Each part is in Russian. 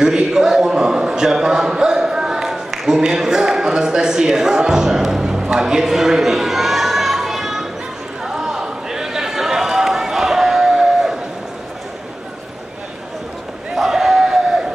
Yuriko Ono, Japan. Gumenko Anastasia, Russia, are getting ready.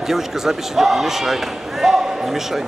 Девочка, запись идет, не мешай. Не мешай.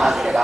回せれば、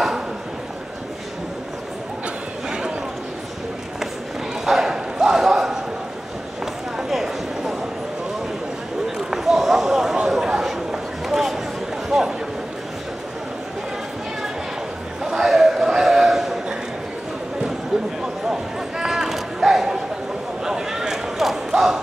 はい、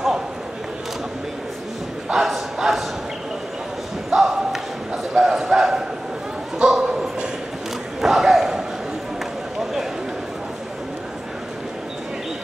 Oh!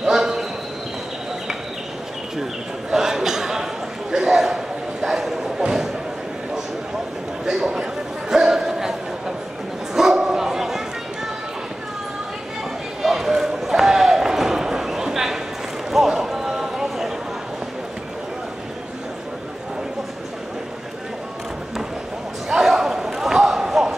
Давайте.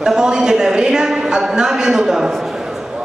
Дополнительное время – одна минута.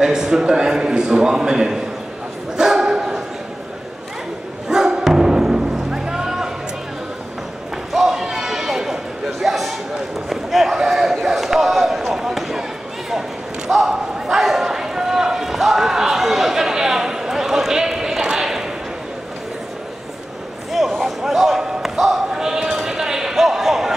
Extra time is one minute.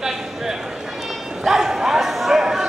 That's it.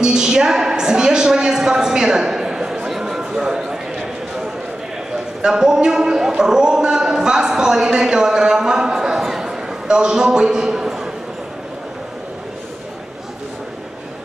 Ничья, взвешивание спортсмена. Напомню, ровно 2,5 килограмма должно быть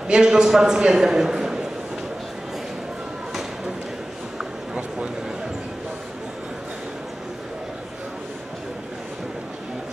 между спортсменками.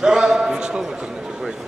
Читал в интернете в какой-то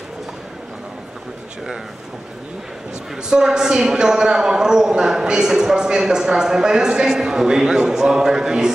ча- в каком-то дни спирт 47 килограммов ровно весит спортсменка с красной повязкой. The weight of Barbara is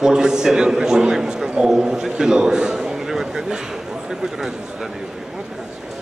47.0 kilos. Он наливает канистру, он хлебает разницу долил. Ему отказывается.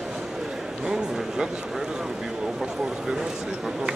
Ну, жадность правильно разрубила. Он пошел разбираться и потом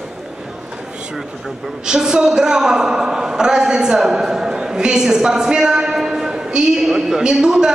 всю эту контору 600 граммов разница в весе спортсмена и минута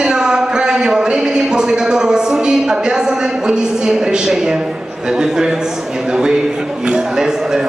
дополнительного крайнего времени, после которого судьи обязаны вынести решение. The difference in the weight is less than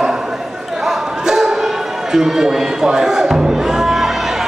2.5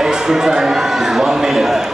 Extra time is 1 minute.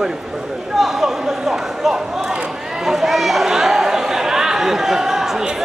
Так говорим в программе. Нет, так